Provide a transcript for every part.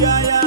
yeah.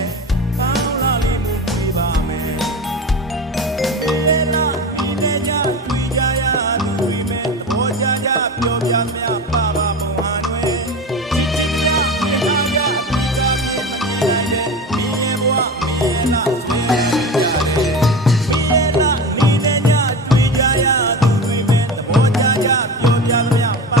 Yeah.